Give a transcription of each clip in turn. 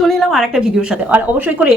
চলে এলাম আর একটা ভিডিওর সাথে। আর অবশ্যই করে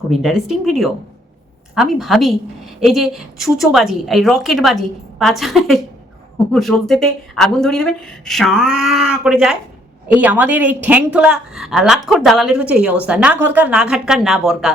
খুব ইন্টারেস্টিং ভিডিও আমি ভাবি, এই যে ছুঁচোবাজি, এই রকেটবাজি, পাছায় সলতেতে আগুন ধরিয়ে দেবেন সাঁ করে যায়। এই আমাদের এই ঠ্যাং তোলা লাটখর দালালের হচ্ছে এই অবস্থা। না ঘরকার, না ঘাটকার, না বরকা।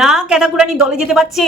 না ক্যাতাকুরানি দলে যেতে পারছে,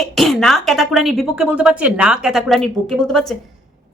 না ক্যাতাকুরানির বিপক্ষে বলতে পারছে, না ক্যাতাকুরানির পক্ষে বলতে পারছে,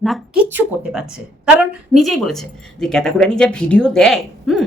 না কিচ্ছু করতে পারছে। কারণ নিজেই বলেছে যে ক্যাতাকুরানি যা ভিডিও দেয়, হুম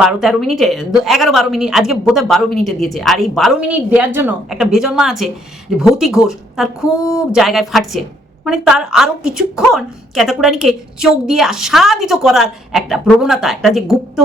বারো তেরো মিনিটে এগারো বারো মিনিট, আজকে বোধহয় বারো মিনিটে দিয়েছে। আর এই বারো মিনিট দেওয়ার জন্য একটা বেজন্মা আছে যে ভৌতিক ঘোষ তার খুব জায়গায় ফাটছে। মানে তার আরও কিছুক্ষণ ক্যাতাকুরানিকে চোখ দিয়ে আস্বাদিত করার একটা প্রবণতা, একটা যে গুপ্ত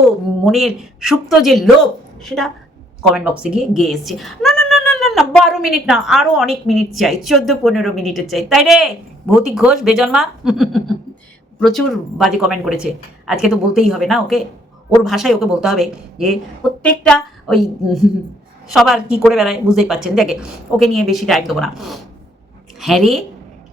মনের সুপ্ত যে লোভ, সেটা কমেন্ট বক্সে গিয়ে গিয়ে এসছে। না না না না না না, বারো মিনিট না আরও অনেক মিনিট চাই চোদ্দ পনেরো মিনিটের চাই। তাই রে, ভৌতিক ঘোষ, বেজন্মা। প্রচুর বাজে কমেন্ট করেছে। আজকে তো বলতেই হবে না ওকে। ওর ভাষায় ওকে বলতে হবে যে প্রত্যেকটা ওই সবার কি করে বেড়ায় বুঝতেই পারছেন। দেখে, ওকে নিয়ে বেশি টাইম দেবো না। হ্যাঁ রে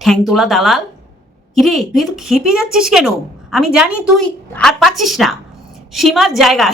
ঠ্যাং তোলা দালাল। কিরে, তুই তো খেপে যাচ্ছিস কেন? আমি জানি তুই আর পাচ্ছিস না। সীমার জায়গা।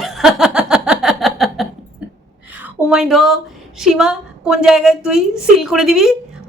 মাই সীমা, কোন জায়গায় তুই সিল করে দিবি?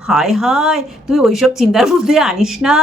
হায় হায়, তুই ওইসব চিন্তার মধ্যে আনিস না।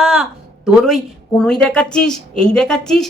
তোর ওই কোনোই দেখাচ্ছিস, এই দেখাচ্ছিস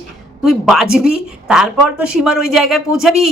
তুই বাজবি, তারপর তো সীমার ওই জায়গায় পৌঁছাবি।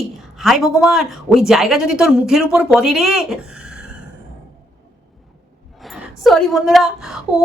হাই ভগবান, ওই জায়গা যদি তোর মুখের উপর পড়ে রে। সরি বন্ধুরা, ও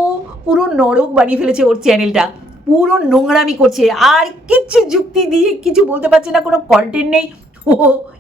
পুরো নরক বানিয়ে ফেলেছে ওর চ্যানেলটা। পুরো নোংরামি করছে, আর কিচ্ছু যুক্তি দিয়ে কিছু বলতে পারছে না, কোনো কন্টেন্ট নেই। ও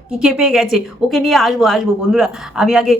কি খেপে গেছে, ওকে নিয়ে আসব আসব বন্ধুরা। আমি আগে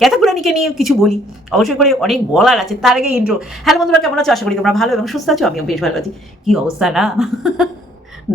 ক্যাথাকুরানিকে নিয়ে কিছু বলি। অবশ্যই করে অনেক বলার আছে, তার আগে ইন্ট্রো হ্যালো বন্ধুরা, কেমন আছো? আশা করি তোমরা ভালো এবং সুস্থ আছো, আমিও বেশ ভালো আছি। কী অবস্থা না?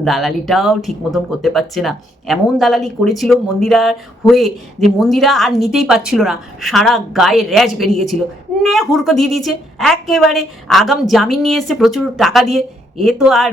দালালিটাও ঠিক মতন করতে পারছে না। এমন দালালি করেছিল মন্দিরার হয়ে যে মন্দিরা আর নিতেই পারছিল না। সারা গায়ে র্যাশ বেরিয়ে গেছিল নে হুড়কো দিয়ে দিয়েছে। একেবারে আগাম জামিন নিয়ে এসছে প্রচুর টাকা দিয়ে। এ তো আর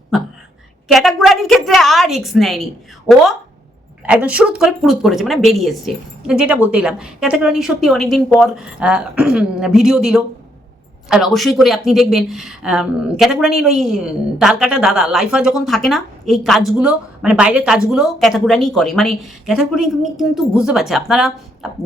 ক্যাটাগরারির ক্ষেত্রে আর রিক্স নেয়নি। ও একদম শুরুত করে পুরুত করেছে মানে বেরিয়ে এসছে। যেটা বলতে এলাম। ক্যাটাগরানি সত্যি অনেকদিন পর ভিডিও দিল। আর অবশ্যই করে আপনি দেখবেন ক্যাথাকুরানির ওই, তালকাটা দাদা, লাইফা যখন থাকে না, এই কাজগুলো মানে বাইরের কাজগুলো ক্যাথাকুরানি করে। মানে ক্যাথাকুরানি কিন্তু বুঝতে পারছে। আপনারা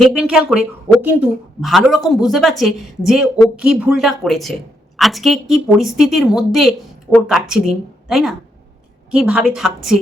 দেখবেন খেয়াল করে, ও কিন্তু ভালো রকম বুঝতে পারছে যে ও কি ভুলটা করেছে। আজকে কি পরিস্থিতির মধ্যে ওর কাটছে দিন, তাই না? কীভাবে থাকছে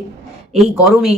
এই গরমে,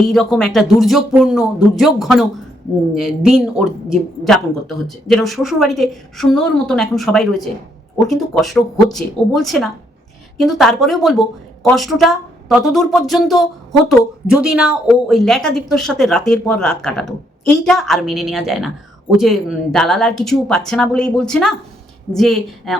এই রকম একটা দুর্যোগপূর্ণ, দুর্যোগ ঘন দিন ওর যাপন করতে হচ্ছে। যেটা ওর শ্বশুর বাড়িতে সুন্দর মতন এখন সবাই রয়েছে, ওর কিন্তু কষ্ট হচ্ছে, ও বলছে না। কিন্তু তারপরেও বলব, কষ্টটা ততদূর পর্যন্ত হতো যদি না ও ওই ল্যাটাদীপ্তর সাথে রাতের পর রাত কাটাতো। এইটা আর মেনে নেওয়া যায় না। ও যে দালাল আর কিছু পাচ্ছে না বলেই বলছে না, যে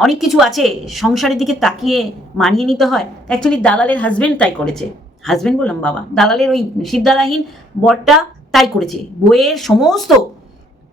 অনেক কিছু আছে, সংসারের দিকে তাকিয়ে মানিয়ে নিতে হয়। অ্যাকচুয়ালি দালালের হাজব্যান্ড তাই করেছে। হাজব্যান্ড বললাম, বাবা, দালালের ওই সিদ্ধারাহীন বরটা তাই করেছে। বইয়ের সমস্ত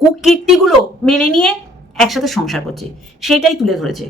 কুকীর্তিগুলো মেনে নিয়ে একসাথে সংসার করছে। সেটাই তুলে ধরেছে।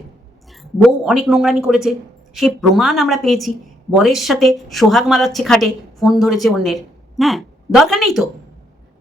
বউ অনেক নোংরামি করেছে। সেই প্রমাণ আমরা পেয়েছি। বরের সাথে সোহাগ মারাচ্ছে খাটে, ফোন ধরেছে অন্যের। হ্যাঁ দরকার নেই তো।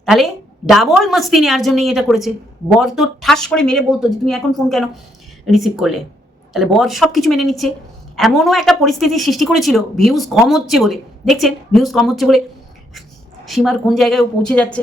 তাহলে ডাবল মস্তি নেওয়ার জন্যই এটা করেছে। বর তো ঠাস করে মেরে বলতো যে, তুমি এখন ফোন কেন রিসিভ করলে? তাহলে বর সব কিছু মেনে নিচ্ছে। এমনও একটা পরিস্থিতি সৃষ্টি করেছিল। ভিউজ কম হচ্ছে বলে। দেখছেন ভিউজ কম হচ্ছে বলে সীমার কোন জায়গায় ও পৌঁছে যাচ্ছে?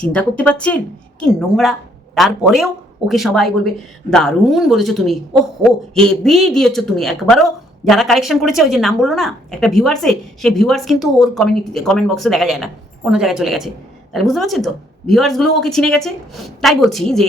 চিন্তা করতে পারছেন? কি নোংরা? তারপরেও ওকে সবাই বলবে, দারুণ বলেছ তুমি। ও হো হেভি দিয়েছ তুমি। একবারও যারা কারেকশন করেছে, ওই যে নাম বলল না, একটা ভিউয়ার্সে সে ভিউয়ার্স কিন্তু ওর কমিউনিটিতে কমেন্ট বক্সে দেখা যায় না। অন্য জায়গায় চলে গেছে। তাহলে বুঝতে পারছেন তো? ভিউয়ার্সগুলো ওকে চিনে গেছে। তাই বলছি যে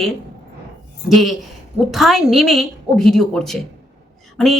যে কোথায় নেমে ও ভিডিও করছে? মানে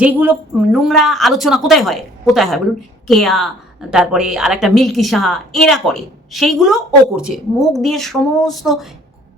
যেগুলো নোংরা আলোচনা কোথায় হয়? কোথায় হয়? বলুন, কেয়া তারপরে আর একটা মিল্কি সাহা, এরা করে। সেইগুলো ও করছে। মুখ দিয়ে সমস্ত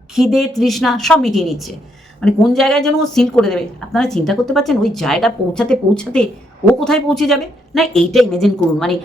খিদে, তৃষ্ণা সব মিটিয়ে নিচ্ছে। মানে কোন জায়গায় যেন ও সিল করে দেবে? আপনারা চিন্তা করতে পারছেন ওই জায়গা পৌঁছাতে পৌঁছাতে ও কোথায় পৌঁছে যাবে? না, এইটা ইমেজিন করুন। মানে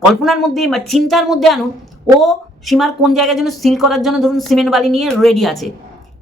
কল্পনার মধ্যে বা চিন্তার মধ্যে আনুন, ও সীমার কোন জায়গায় যেন সিল করার জন্য ধরুন সিমেন্ট বালি নিয়ে রেডি আছে।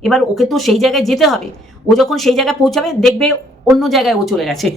এবার ওকে তো সেই জায়গায় যেতে হবে। ও যখন সেই জায়গায় পৌঁছাবে, দেখবে অন্য জায়গায় ও চলে গেছে।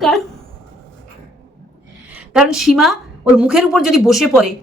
কারণ কারণ সীমা ওর মুখের উপর যদি বসে পড়ে,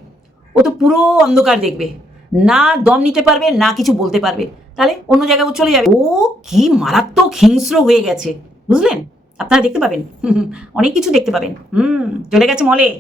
ও তো পুরো অন্ধকার দেখবে। না দম নিতে পারবে, না কিছু বলতে পারবে। তাহলে অন্য জায়গায় ও চলে যাবে। ও কি মারাত্মক হিংস্র হয়ে গেছে, বুঝলেন? আপনারা দেখতে পাবেন। অনেক কিছু দেখতে পাবেন। হুম, চলে গেছে মলে।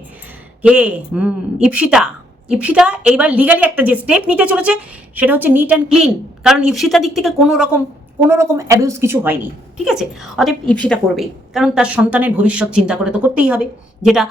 কে? হুম, ইপসিতা। ইপসিতা এইবার লিগালি একটা যে স্টেপ নিতে চলেছে, সেটা হচ্ছে নিট অ্যান্ড ক্লিন কারণ ইপসিতা দিক থেকে কোনো রকম কোনো রকম অ্যাবিউজ কিছু হয়নি ঠিক আছে? অতএব ইপসিতা করবে কারণ তার সন্তানের ভবিষ্যৎ চিন্তা করে তো করতেই হবে যেটা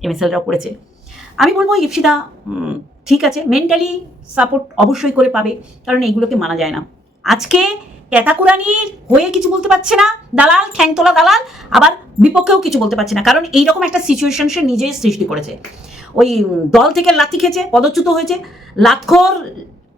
এমএসএলরাও করেছে। আমি বলব ইপসিতা উম, ঠিক আছে মেন্টালি সাপোর্ট অবশ্যই করে পাবে কারণ এইগুলোকে মানা যায় না। আজকে ক্যাতাকুরানির হয়ে কিছু বলতে পারছে না দালাল ঠ্যাংতলা দালাল আবার বিপক্ষেও কিছু বলতে পারছে না কারণ এইরকম একটা সিচুয়েশন সে নিজেই সৃষ্টি করেছে। ওই দল থেকে লাথি খেয়েছে পদচ্যুত হয়েছে লাতখোর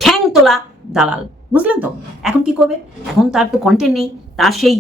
ঠ্যাংতলা দালাল। বুঝলেন তো? এখন কি করবে? এখন তার তো কন্টেন্ট নেই। তার সেই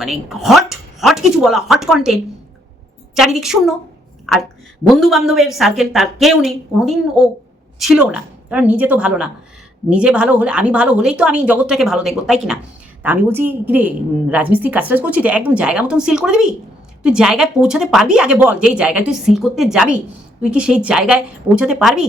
মানে হট হট কিছু বলা হট কন্টেন্ট চারিদিক শূন্য। আর বন্ধু বান্ধবের সার্কেল তার কেউ নেই। কোনোদিন ও ছিল না। কারণ নিজে তো ভালো না। নিজে ভালো হলে, আমি ভালো হলেই তো আমি জগৎটাকে ভালো দেখব, তাই কি না? তা আমি বলছি কিরে রাজমিস্ত্রি কাজ টাজ করছি একদম জায়গা মতন সিল করে দিবি? তুই জায়গায় পৌঁছাতে পারবি? আগে বল যেই জায়গায় তুই সিল করতে যাবি? তুই কি সেই জায়গায় পৌঁছাতে পারবি?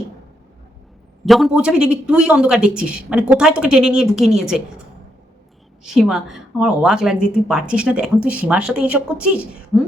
যখন পৌঁছাবি দেখবি তুই অন্ধকার দেখছিস মানে কোথায় তোকে টেনে নিয়ে ঢুকিয়ে নিয়েছে সীমা আমার অবাক লাগছে তুই পারছিস না তো এখন তুই সীমার সাথে এইসব করছিস হুম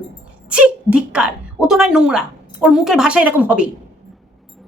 ছি ধিক্কার ও তো নয় নোংরা ওর মুখের ভাষা এরকম হবে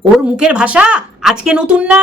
ওর মুখের ভাষা আজকে নতুন না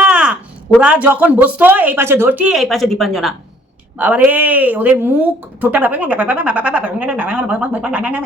ওরা যখন বসতো এই পাশে ধরছি এই পাশে দীপাঞ্জনা বাবারে ওদের মুখ ঠোঁটটা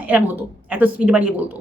এরম হতো এত স্পিড বাড়িয়ে বলতো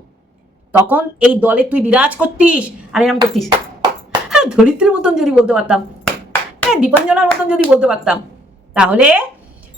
তখন এই দলে তুই বিরাজ করতিস আর এরম করতিস হ্যাঁ ধরিত্রীর মতন যদি বলতে পারতাম। হ্যাঁ দীপাঞ্জনার মতন যদি বলতে পারতাম। তাহলে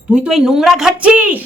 তুই তো এই নোংরা ঘাটছিস।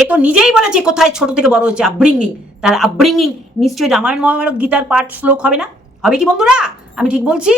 এ তো নিজেই বলেছে কোথায় ছোট থেকে বড় হচ্ছে আপব্রিঙ্গিং তার আপব্রিঙ্গিং নিশ্চয়ই রামায়ণ মহাভারত গীতার পাঠ শ্লোক হবে না? হবে কি বন্ধুরা? আমি ঠিক বলছি?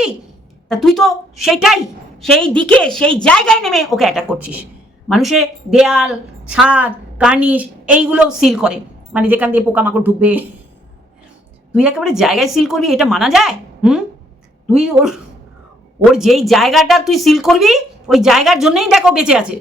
তা তুই তো সেটাই, সেই দিকে, সেই জায়গায় নেমে ওকে অ্যাটাক করছিস। মানুষের দেয়াল, ছাদ, কার্নিশ, এইগুলো সিল করে। মানে যেখান দিয়ে পোকামাকড় ঢুকবে। তুই একেবারে জায়গায় সিল করবি, এটা মানা যায়? হুম? তুই ওর ওর যেই জায়গাটা তুই সিল করবি, ওই জায়গার জন্যই দেখো বেঁচে আছে।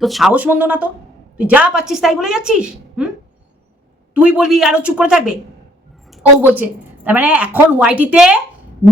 তোর সাহস মন্দ না তো? তুই যা পাচ্ছিস তাই বলে যাচ্ছিস? হুম? তুই বলবি আরও চুপ করে থাকবে? ও বলছে। তার মানে এখন ওয়াইটিতে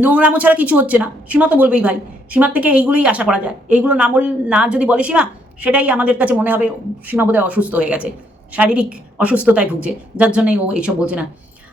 নোংরামো ছাড়া কিছু হচ্ছে না। সীমা তো বলবেই ভাই। সীমার থেকে এইগুলোই আশা করা যায়। এইগুলো না বল, না যদি বলে সীমা, সেটাই আমাদের কাছে মনে হবে সীমা বোধহয় অসুস্থ হয়ে গেছে। শারীরিক অসুস্থতায় ভুগছে। যার জন্যই ও এইসব বলছে না।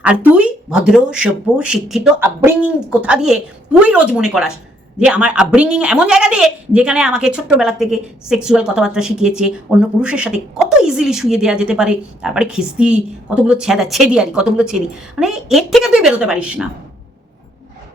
আর তুই ভদ্র, সভ্য, শিক্ষিত আপব্রিঙ্গিং কোথা দিয়ে তুই রোজ মনে করাস? যে আমার আপব্রিঙ্গিং এমন জায়গা দিয়ে যেখানে আমাকে ছোট্টবেলা থেকে সেক্সুয়াল কথাবার্তা শিখিয়েছে, অন্য পুরুষের সাথে কত ইজিলি শুয়ে দেওয়া যেতে পারে, তারপরে খিস্তি, কতগুলো ছেদা ছেদি আর কতগুলো ছেদি। মানে এর থেকে তুই বেরোতে পারিস না।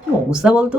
কি অবস্থা বলতো?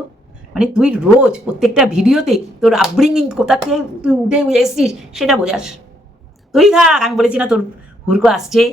মানে তুই রোজ প্রত্যেকটা ভিডিওতে তোর আপব্রিঙ্গিং কোথা থেকে তুই উঠে এসছিস সেটা বোঝাস। তুই থাক, আমি বলেছি না তোর হুড়কো আসছে।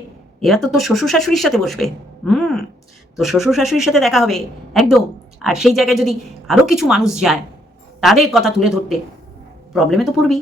এবার তো তোর শ্বশুর শাশুড়ির সাথে বসবে। হুম, তোর শ্বশুর শাশুড়ির সাথে দেখা হবে, একদম। আর সেই জায়গায় যদি আরও কিছু মানুষ যায়, তাদের কথা তুলে ধরতে। প্রবলেমে তো পড়বি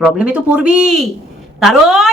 প্রবলেমে তো পড়বি। কারণ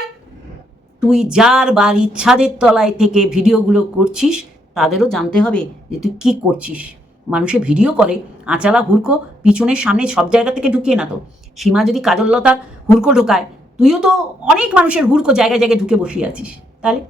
তুই যার বাড়ির ছাদের তলায় থেকে ভিডিওগুলো করছিস, তাদেরও জানতে হবে যে তুই কী করছিস। মানুষে ভিডিও করে, আঁচালা হুড়কো, পিছনের সামনে সব জায়গা থেকে ঢুকিয়ে না তো। সীমা যদি কাজললতার হুড়কো ঢোকায় তুইও তো অনেক মানুষের হুড়কো জায়গায় জায়গায় ঢুকে বসিয়ে আছিস। তাহলে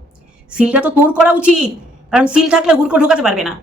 সিলটা তো তোর করা উচিত, কারণ সিল থাকলে হুড়কো ঢোকাতে পারবে না।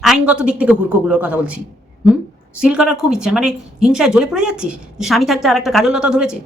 আইনগত দিক থেকে হুড়কোগুলোর কথা বলছি। হুম? সিল করার খুব ইচ্ছা মানে হিংসায় জ্বলে পড়ে যাচ্ছিস? স্বামী থাকতে আর একটা কাজললতা ধরেছে।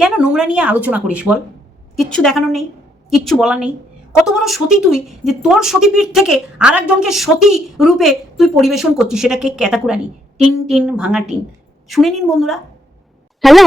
কেন নোংরা নিয়ে আলোচনা করিস বল? কিচ্ছু দেখানো নেই, কিচ্ছু বলার নেই। কত বড় সতী তুই যে তোর সতীপীঠ থেকে আর একজনকে সতী রূপে তুই পরিবেশন করছিস সেটাকে ক্যাতাকুরানি। টিন টিন, ভাঙা টিন। শুনে নিন বন্ধুরা। হ্যালো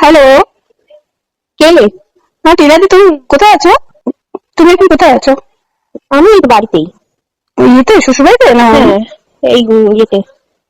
হ্যালো কে হ্যাঁ টিনাদি তুমি কোথায় আছো? তুমি এখন কোথায় আছো? আমি এই বাড়িতেই। ইয়েতে শ্বশুর বাড়িতে না হ্যাঁ এই ইয়েতে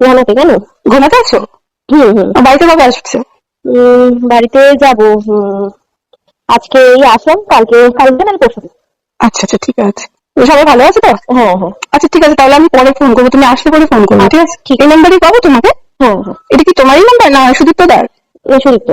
ঘনাতে কেন ঘুমাতে আছো? হুম হুম। বাড়িতে কবে আসছো? বাড়িতে যাব আজকে এই আসলাম কালকে কালকে না পরশু। আচ্ছা আচ্ছা ঠিক আছে। সবাই ভালো আছে তো? হ্যাঁ হ্যাঁ। আচ্ছা ঠিক আছে তাহলে আমি পরে ফোন করব তুমি আসলে পরে ফোন করব ঠিক আছে? ঠিক এই নাম্বারই পাবো তোমাকে? হ্যাঁ হ্যাঁ। এটা কি তোমারই নাম্বার না সুদীপ্ত দার এই সুদীপ্ত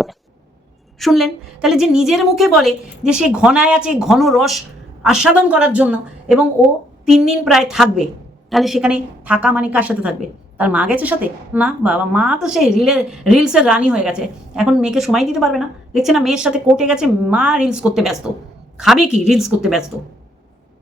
শুনলেন? তাহলে যে নিজের মুখে বলে যে সে ঘনায় আছে, ঘন রস আস্বাদন করার জন্য এবং ও তিন দিন প্রায় থাকবে, তাহলে সেখানে থাকা মানে কার সাথে থাকবে? তার মা গেছে সাথে? না, বাবা, মা তো সেই রিলের রিলসের রানী হয়ে গেছে। এখন মেয়েকে সময় দিতে পারবে না। দেখছে না, মেয়ের সাথে কোর্টে গেছে, মা রিলস করতে ব্যস্ত। খাবে কি রিলস করতে ব্যস্ত?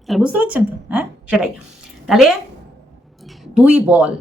তাহলে বুঝতে পারছেন তো? হ্যাঁ সেটাই। তাহলে তুই বল,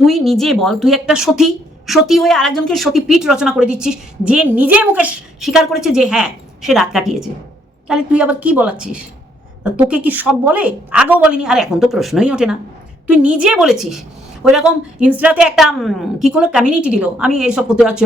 তুই নিজে বল, তুই একটা সতী। সতী হয়ে আরেকজনকে সতী পিঠ রচনা করে দিচ্ছিস, যে নিজে মুখে স্বীকার করেছে যে হ্যাঁ সে রাত কাটিয়েছে। তাহলে তুই আবার কি বলাচ্ছিস? তোকে কি সব বলে? আগেও বলেনি। আর, এখন তো প্রশ্নই ওঠে না। তুই নিজে বলেছিস। ওই রকম ইনস্টাতে একটা কি করে কমিউনিটি দিল। আমি এইসব করতে যাচ্ছি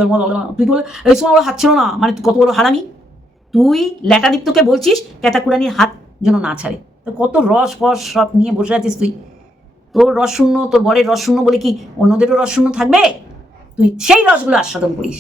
তুই বলে, এই সময় ওরা হাত ছিল না। মানে কত বড় হারামি। তুই ল্যাটাদিত্যকে বলছিস ক্যাতাকুরানির হাত যেন না ছাড়ে। তো কত রস ফস সব নিয়ে বসে আছিস তুই। তোর রস শূন্য, তোর বরের রস শূন্য বলে কি অন্যদেরও রস শূন্য থাকবে? তুই সেই রসগুলো আস্বাদন করিস।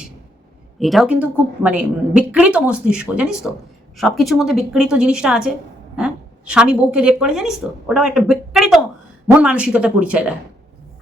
এটাও কিন্তু খুব মানে বিকৃত মস্তিষ্ক, জানিস তো? সব কিছুর মধ্যে বিকৃত জিনিসটা আছে হ্যাঁ? স্বামী বউকে রেপ করে, জানিস তো? ওটাও একটা বিকৃত মন মানসিকতা পরিচয় দেয়।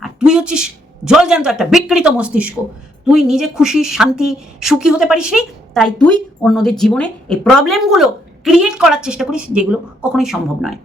আর তুই হচ্ছিস জলজান্ত একটা বিকৃত মস্তিষ্ক। তুই নিজে খুশি, শান্তি, সুখী হতে পারিস নি, তাই তুই অন্যদের জীবনে এই প্রবলেমগুলো ক্রিয়েট করার চেষ্টা করিস, যেগুলো কখনোই সম্ভব নয়।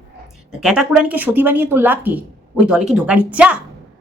তা ক্যাতাকুরানিকে সতী বানিয়ে তোর লাভ কি? ওই দলে কি ঢোকার ইচ্ছা?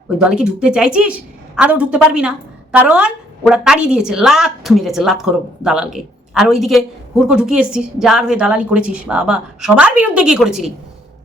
ওই দলে কি ঢুকতে চাইছিস? আদৌ ঢুকতে পারবি না। কারণ ওরা তাড়িয়ে দিয়েছে লাত মেরেছে লাত করো দালালকে। আর ওইদিকে হুড়কো ঢুকিয়ে এসছিস যার হয়ে দালালি করেছিস, বাবা, সবার বিরুদ্ধে গিয়ে করেছিলি।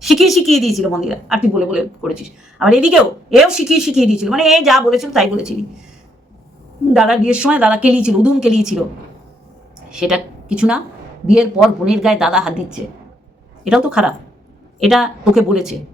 শিখিয়ে শিখিয়ে দিয়েছিল মন্দিরা, আর তুই বলে বলে করেছিস। আবার এদিকেও, এও শিখিয়ে শিখিয়ে দিয়েছিল মানে এ যা বলেছিল তাই বলেছিলি। দাদার বিয়ের সময় দাদা কেলিয়েছিল, উদুম কেলিয়েছিল। সেটা কিছু না, বিয়ের পর বোনের গায়ে দাদা হাত দিচ্ছে। এটাও তো খারাপ। এটা তোকে বলেছে।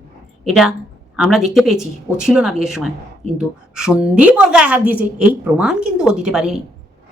এটা আমরা দেখতে পেয়েছি। ও ছিল না বিয়ের সময়। কিন্তু সন্দীপ ওর গায়ে হাত দিয়েছে। এই প্রমাণ কিন্তু ও দিতে পারেনি।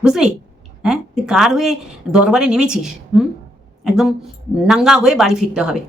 বুঝলি? হ্যাঁ? তুই কার হয়ে দরবারে নেমেছিস? হুম? একদম নাঙ্গা হয়ে বাড়ি ফিরতে হবে।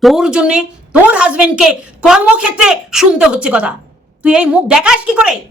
তোর জন্যে তোর হাজবেন্ডকে কর্মক্ষেত্রে শুনতে হচ্ছে কথা। তুই এই মুখ দেখাস কি করে?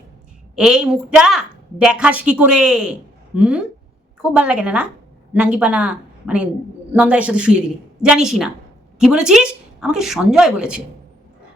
এই মুখটা দেখাস কি করে? হুম? খুব ভালো লাগে না না? নাঙ্গিপানা মানে নন্দায়ের সাথে শুয়ে দিলি জানিসই না। কি বলেছিস? আমাকে সঞ্জয় বলেছে।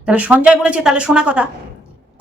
তাহলে সঞ্জয় বলেছে, তাহলে শোনা কথা।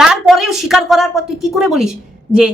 তারপরেও স্বীকার করার পর তুই কি করে বলিস যে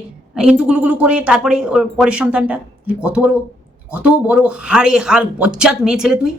ইন্টুগুলুগুলু করে তারপরে ওর পরের সন্তানটা? কত বড় কত বড় হাড়ে হাড় বজ্জাত মেয়ে ছেলে তুই।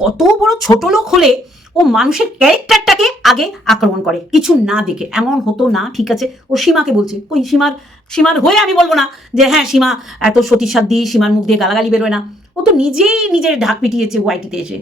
কত বড় ছোট লোক হলে ও মানুষের ক্যারেক্টারটাকে আগে আক্রমণ করে। কিছু না দেখে। এমন হতো না, ঠিক আছে? ও সীমাকে বলছে ওই সীমার সীমার হয়ে আমি বলব না যে হ্যাঁ সীমা, এত সতীসাদ দিই সীমার মুখ দিয়ে গালাগালি বেরোয় না। ও তো নিজেই নিজের ঢাক পিটিয়েছে ওয়াইটিতে এসে।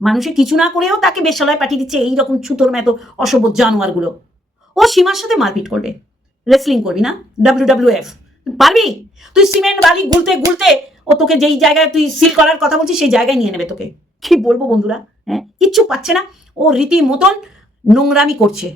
মানুষে কিছু না করেও তাকে বেশালয় পাঠিয়ে দিচ্ছে এইরকম ছুতোর মেতো অসভ্য জানোয়ারগুলো। ও সীমার সাথে মারপিট করবে। রেসলিং করবি না? ডাব্লিউ ডাব্লিউ এফ পারবি? তুই সিমেন্ট, বালি গুলতে গুলতে ও তোকে যেই জায়গায় তুই সিল করার কথা বলছিস, সেই জায়গায় নিয়ে নেবে তোকে। কি বলব বন্ধুরা? হ্যাঁ? কিচ্ছু পাচ্ছে না। ও রীতি মতন নোংরামি করছে।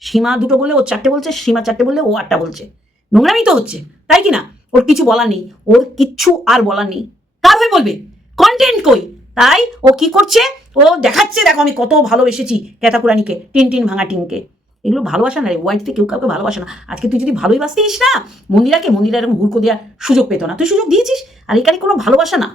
সীমা দুটো বললে, ও চারটে বলছে, সীমা চারটে বললে, ও আটটা বলছে। নোংরামি তো হচ্ছে, তাই কি না? ওর কিছু বলার নেই। ওর কিচ্ছু আর বলার নেই। কার হয়ে বলবে? কন্টেন্ট কই? তাই ও কি করছে? ও দেখাচ্ছে, দেখো আমি কত ভালোবেসেছি ক্যাতাকুরানিকে টিন টিন ভাঙা টিনকে। এগুলো ভালোবাসা না রে ওয়াইটিতে কেউ কাউকে ভালোবাসে না। আজকে তুই যদি ভালোই বাসতিস না, মন্দিরাকে, মন্দিরা এরকম হুড়কো দেওয়ার সুযোগ পেত না। তুই সুযোগ দিয়েছিস? আর এখানে কোনো ভালোবাসা না।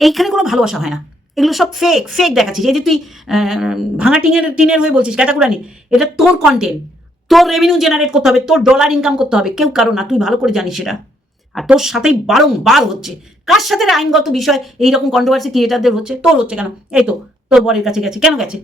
এইখানে কোনো ভালোবাসা হয় না। এগুলো সব ফেক ফেক দেখাচ্ছিস। এই যে তুই ভাঙা টিনের টিনের হয়ে বলছিস ক্যাটাকুরানি এটা তোর কন্টেন্ট তোর রেভিনিউ জেনারেট করতে হবে, তোর ডলার ইনকাম করতে হবে, কেউ কারও না। তুই ভালো করে জানিস সেটা। আর তোর সাথেই বারংবার হচ্ছে। কার সাথে আইনগত বিষয়, এইরকম কন্ট্রোভার্সি ক্রিয়েটারদের হচ্ছে? তোর হচ্ছে কেন? এই তো, তোর বরের কাছে গেছে। কেন গেছে?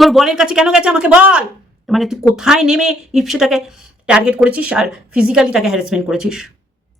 তোর বরের কাছে কেন গেছে আমাকে বল? মানে তুই কোথায় নেমে ইপসেটাকে টার্গেট করেছিস আর ফিজিক্যালি তাকে হ্যারাসমেন্ট করেছিস?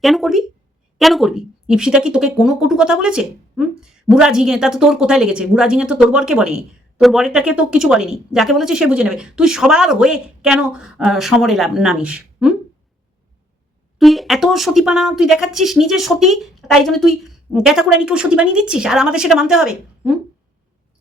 কেন করবি? কেন করবি? ইপসিটা কি তোকে কোনো কটু কথা বলেছে? হুম? বুড়া ঝিঙে, তা তো তোর কোথায় লেগেছে? বুড়া ঝিঙে তো তোর বরকে বলেনি। তোর বরেরটাকে তো কিছু বলেনি। যাকে বলেছে সে বুঝে নেবে। তুই সবার হয়ে কেন সমরে নামিস? হুম? তুই এত সতীপানা তুই দেখাচ্ছিস নিজের সতী, তাই জন্য তুই ক্যাটাকুরানিকেও সতী বানিয়ে দিচ্ছিস? আর আমাদের সেটা মানতে হবে। হুম?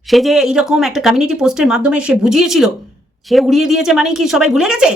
সে যে এইরকম একটা কমিউনিটি পোস্টের মাধ্যমে সে বুঝিয়েছিল, সে উড়িয়ে দিয়েছে মানে কি সবাই ভুলে গেছে?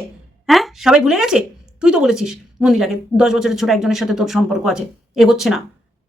হ্যাঁ? সবাই ভুলে গেছে? তুই তো বলেছিস মন্দিরাকে দশ বছরের ছোট একজনের সাথে তোর সম্পর্ক আছে এগোচ্ছে না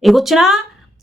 এগোচ্ছে না,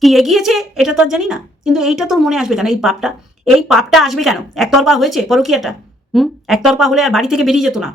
কি এগিয়েছে? এটা তো আর জানি না, কিন্তু এইটা তোর মনে আসবে কেন, এই পাপটা এই পাপটা আসবে কেন? একতরফা হয়েছে পরকীয়াটা, হুম? একতরফা হলে আর বাড়ি থেকে বেরিয়ে যেত না,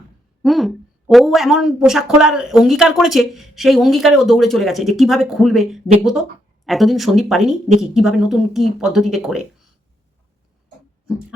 হুম? ও এমন পোশাক খোলার অঙ্গীকার করেছে, সেই অঙ্গীকারে ও দৌড়ে চলে গেছে, যে কীভাবে খুলবে, দেখব তো? এতদিন সন্দীপ পারিনি দেখি কীভাবে নতুন কি পদ্ধতিতে করে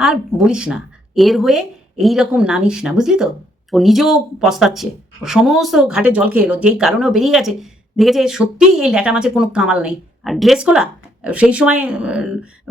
আর বলিস না, এর হয়ে এই রকম নামিস না, বুঝলি তো? ও নিজেও পস্তাচ্ছে। সমস্ত ঘাটে জল খেয়ে এলো, যেই কারণে ও বেরিয়ে গেছে। দেখেছে সত্যিই এই ল্যাটা মাছের কোনো কামাল নেই। আর ড্রেস খোলা, সেই সময়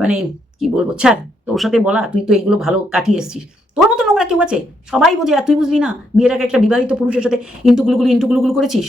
মানে কি বলব, ছাড়, তোর সাথে বলা, তুই তো এইগুলো ভালো কাটিয়ে এসছিস। তোর মতো নোংরা কেউ আছে? সবাই বোঝে, আর তুই বুঝলি না, বিয়ের আগে একটা বিবাহিত পুরুষের সাথে ইন্টুগুলোগুলো ইন্টুগুলোগুলো করেছিস?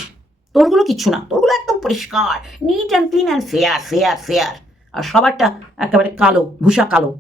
তোরগুলো কিচ্ছু না, তোরগুলো একদম পরিষ্কার neat and clean and fair fair fair আর সবারটা একেবারে কালো, ভূষা কালো।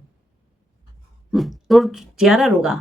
তোর চেহারা রোগা,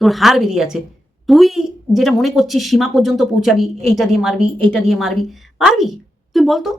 তোর হাড় বেরিয়ে আছে। তুই যেটা মনে করছিস সীমা পর্যন্ত পৌঁছাবি, এইটা দিয়ে মারবি, এইটা দিয়ে মারবি, পারবি? তুই বলতো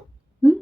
হুম?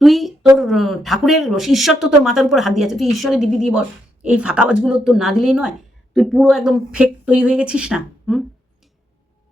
তুই তোর ঠাকুরের ঈশ্বর তো তোর মাথার উপর হাত দিয়ে আছে, তুই ঈশ্বরের দিদি দিয়ে বল এই ফাঁকা আওয়াজগুলো তোর না দিলেই নয়, তুই পুরো একদম ফেক তৈরি হয়ে গেছিস না, হুম?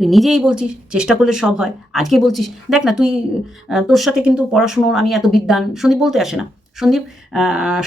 তুই নিজেই বলছিস, চেষ্টা করলে সব হয়, আজকে বলছিস, দেখ না তুই তোর সাথে কিন্তু পড়াশুনোর আমি এত বিদ্যান, সন্দীপ বলতে আসে না। সন্দীপ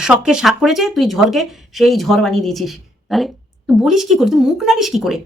শখকে শাক করেছে তুই ঝড়কে সেই ঝড় বানিয়ে দিয়েছিস। তাহলে তুই বলিস কি করে? তুই মুখ নাড়িস কি করে?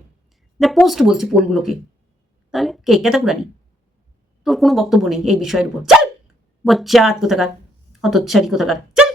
দেখ পোস্ট বলছি পোলগুলোকে। তাহলে কে? ক্যাতাকুরানি তোর কোনো বক্তব্য নেই এই বিষয়ের উপর। চল! বচ্চাত কোথাকার? হতচ্ছারি কোথাকার? চল!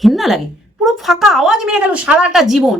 ঘেন্না লাগে। পুরো ফাঁকা আওয়াজ মেরে গেল সারাটা জীবন।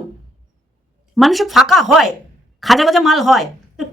মানুষের ফাঁকা হয়, খাজা খাজা মাল হয়।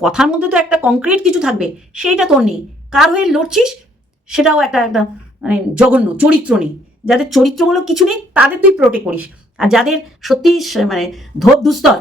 কথার মধ্যে তো একটা কংক্রিট কিছু থাকবে, সেইটা তোর নেই। কার হয়ে লড়ছিস? সেটাও একটা একটা মানে জঘন্য, চরিত্র নেই। যাদের চরিত্রমূলক কিছু নেই, তাদের তুই প্রোটেক্ট করিস। আর যাদের সত্যি মানে ধোপ দুস্তর,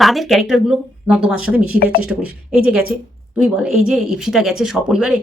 তাদের ক্যারেক্টারগুলো নর্দমার সাথে মিশিয়ে দেওয়ার চেষ্টা করিস। এই যে গেছে, তুই বল, এই যে ইপসিটা গেছে সপরিবারে,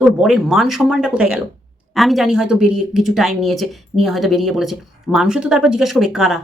তোর বরের মান সম্মানটা কোথায় গেল? আমি জানি হয়তো বেরিয়ে কিছু টাইম নিয়েছে, নিয়ে হয়তো বেরিয়ে বলেছে। মানুষে তো তারপর জিজ্ঞাসা করবে, কারা?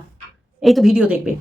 এই তো ভিডিও দেখবে।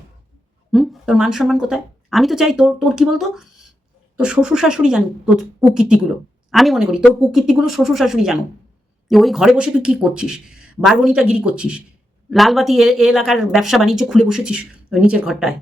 হুম? তোর মান সম্মান কোথায়? আমি তো চাই তোর তোর কি বলতো? তোর শ্বশুর শাশুড়ি জানুক তোর কুকীর্তিগুলো। আমি মনে করি তোর কুকীর্তিগুলো শ্বশুর শাশুড়ি জানো যে ওই ঘরে বসে তুই কী করছিস? বারবনিটা গিরি করছিস? লালবাতি এ এলাকার ব্যবসা বাণিজ্য খুলে বসেছিস ওই নিচের ঘরটায়?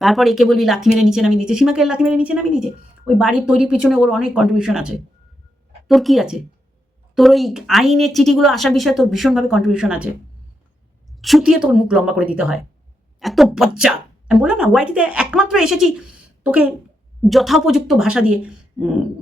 তারপর একে বলবি, লাথি মেরে নিচে নামিয়ে দিচ্ছে সীমাকে লাথি মেরে নিচে নামি দিচ্ছে ওই বাড়ির তৈরির পিছনে ওর অনেক কন্ট্রিবিউশন আছে। তোর কি আছে? তোর ওই আইনের চিঠিগুলো আসার বিষয়ে তোর ভীষণভাবে কন্ট্রিবিউশন আছে। ছুটিয়ে তোর মুখ লম্বা করে দিতে হয়। এত বচ্চা আমি বললাম না ওয়াইটিতে একমাত্র এসেছি, তোকে যথোপযুক্ত ভাষা দিয়ে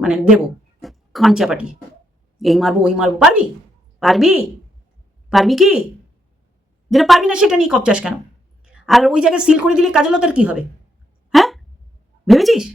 মানে দেবো। কাঞ্চাপাটি। এই মারবো, ওই মারবো। পারবি? পারবি? পারবি কি? যেটা পারবি না, সেটা নিয়ে কপচাস কেন? আর ওই জায়গায় সিল করে দিলে কাজলতার কি হবে? হ্যাঁ? ভেবেছিস?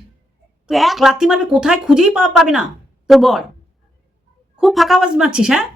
তো এক লাত্তি মারবে, কোথায় খুঁজেই পাবে না। তোর বর খুব ফাঁকা আওয়াজ মারছিস হ্যাঁ?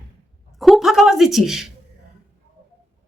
খুব ফাঁকা আওয়াজ দিচ্ছিস।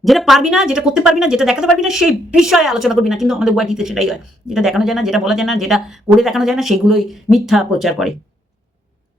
যেটা পারবি না, যেটা করতে পারবি না, যেটা দেখাতে পারবি না, সেই বিষয়ে আলোচনা করবি না। কিন্তু আমাদের ওয়াইটিতে সেটাই হয়। যেটা দেখানো যায় না, যেটা বলা যায় না, যেটা করে দেখানো যায় না সেগুলোই মিথ্যা প্রচার করে।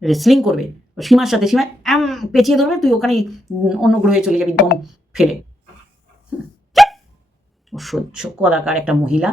রেসলিং করবে। সীমার সাথে সীমা এম, পেঁচিয়ে ধরবে, তুই ওখানেই অন্য গ্রহে চলে যাবি, দম ফেলে। অসহ্য কদাকার একটা মহিলা।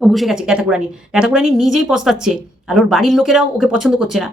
ও বসে গেছে, ক্যাথাকুরানি। ক্যাথাকুরানি নিজেই পস্তাচ্ছে, আর ওর বাড়ির লোকেরাও ওকে পছন্দ করছে না।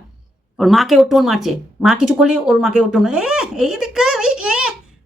ওর মাকে ওর টোন মারছে। মা কিছু করলে ওর মাকে ওর টোন এ এই দেখ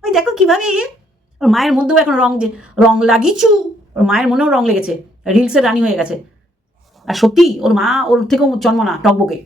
ওই দেখো কীভাবে এ। ওর মায়ের মধ্যেও এখন রং যে, রং লাগিয়েছু ওর মায়ের মনেও রং লেগেছে। রিলসের রানী হয়ে গেছে। আর সত্যি, ওর মা ওর থেকেও জন্ম না টকবকে।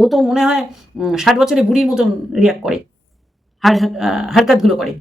ও তো মনে হয় ষাট বছরের বুড়ির মতন রিয়াক্ট করে হার হারকাতগুলো করে।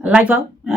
লাইফ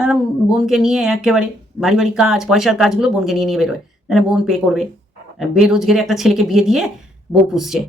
একদম বোনকে নিয়ে একেবারে বাড়ি বাড়ি কাজ, পয়সার কাজগুলো বোনকে নিয়ে নিয়ে বেরোয়। মানে বোন পে করবে। বেরোজগারে একটা ছেলেকে বিয়ে দিয়ে বউ পুষছে।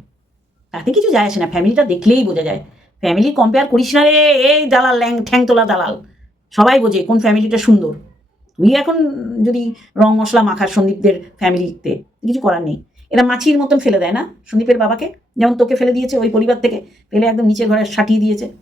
তাতে কিছু যায় আসে না। ফ্যামিলিটা দেখলেই বোঝা যায়। ফ্যামিলি কম্পেয়ার করিস না রে, এই দালাল, ল্যাং ঠ্যাং তোলা দালাল। সবাই বোঝে কোন ফ্যামিলিটা সুন্দর। তুই এখন যদি রং মশলা মাখার সন্দীপদের ফ্যামিলিতে কিছু করার নেই। এরা মাছির মতন ফেলে দেয় না সন্দীপের বাবাকে। যেমন তোকে ফেলে দিয়েছে ওই পরিবার থেকে, ফেলে একদম নিচের ঘরে সাটিয়ে দিয়েছে।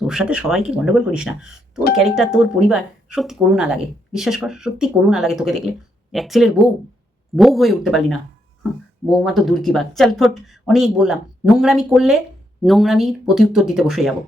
তোর সাথে সবাইকে গন্ডগোল করিস না। তোর ক্যারেক্টার তোর পরিবার সত্যি করুণা লাগে। বিশ্বাস কর, সত্যি করুণা লাগে তোকে দেখলে। এক ছেলের বউ বউ হয়ে উঠতে পারলি না। বৌমা তো দূর কি বাদ চাল ফট, অনেক বললাম। নোংরামি করলে নোংরামির প্রতিউত্তর দিতে বসে যাব।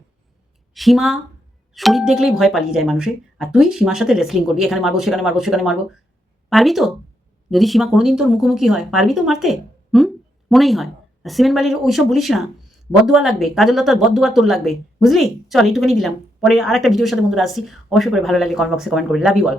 সীমা শরীর দেখলেই ভয় পালিয়ে যায় মানুষের। আর তুই সীমার সাথে রেসলিং করবি। এখানে মারবো, সেখানে মারবো সেখানে মারবো। পারবি তো? যদি সীমা কোনোদিন তোর মুখোমুখি হয়, পারবি তো মারতে? হুম? মনেই হয়। আর সিমেন্ট বালির ওইসব বলিস না। বদুয়া লাগবে। কাজলতার বদুয়া তোর লাগবে। বুঝলি? চল, এইটুকুনি দিলাম। পরে আরেকটা ভিডিওর সাথে বন্ধুরা আসছি। অবশ্যই করে ভালো লাগলে কমেন্ট বক্সে কমেন্ট করে। লাভ ইউ অল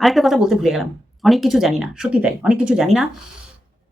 আরেকটা কথা বলতে ভুলে গেলাম। অনেক কিছু জানি না। সত্যি তাই। অনেক কিছু জানি না।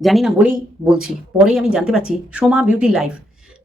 জানি না বলেই বলছি। পরেই আমি জানতে পারছি সোমা বিউটি লাইফ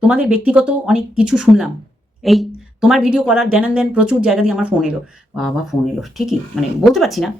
তোমাদের ব্যক্তিগত অনেক কিছু শুনলাম। এই তোমার ভিডিও করার দেন দেন প্রচুর জায়গা দিয়ে আমার ফোন এলো। বাবা ফোন এলো। ঠিকই। মানে বলতে পারছি না।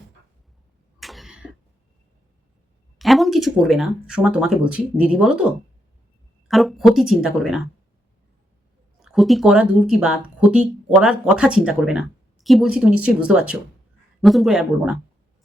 এমন কিছু করবে না। সোমা, তোমাকে বলছি, দিদি বলো তো, কারও ক্ষতি চিন্তা করবে না। ক্ষতি করা দূর কি বাদ ক্ষতি করার কথা চিন্তা করবে না। কি বলছি তুমি নিশ্চয়ই বুঝতে পারছ? নতুন করে আর বলব না।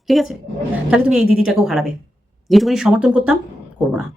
ঠিক আছে? তাহলে তুমি এই দিদিটাকেও হারাবে। যেটুকুনি সমর্থন করতাম, করব না।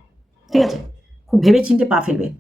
ঠিক আছে? খুব ভেবে চিনতে পা ফেলবে।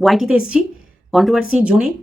ওয়াইটিতে এসছি কন্ট্রোভার্সি জোনে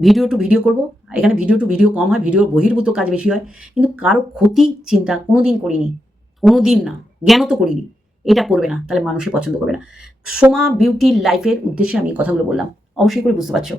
ভিডিও টু ভিডিও করব। এখানে ভিডিও টু ভিডিও কম হয় ভিডিও বহির্ভূত কাজ বেশি হয়। কিন্তু কারও ক্ষতি চিন্তা কোনো দিন করিনি। কোনো দিন না। জ্ঞানও তো করিনি। এটা করবে না, তাহলে মানুষই পছন্দ করবে না। সোমা বিউটি লাইফের উদ্দেশ্যে আমি কথাগুলো বললাম। অবশ্যই করে বুঝতে পারছ।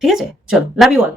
ঠিক আছে? চলো লাভ ইউ অল